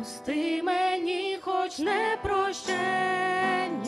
Прости мені хоч не прощення,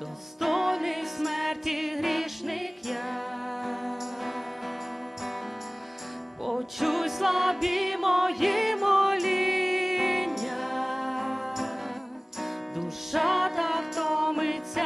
достойний смерті грішник я, почуй слабі мої моління, душа так втомиться.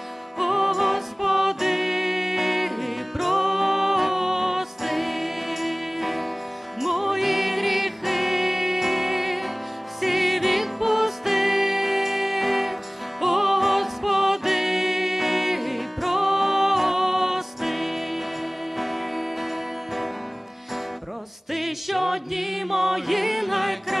одні мої найкращі.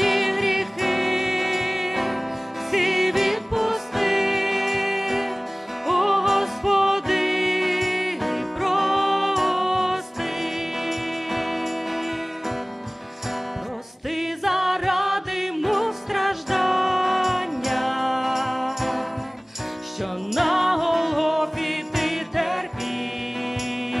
що на голові ти терпів.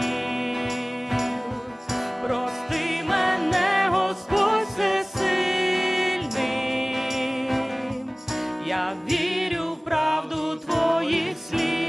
Прости мене, Господь всесильний, я вірю в правду твоїх слів.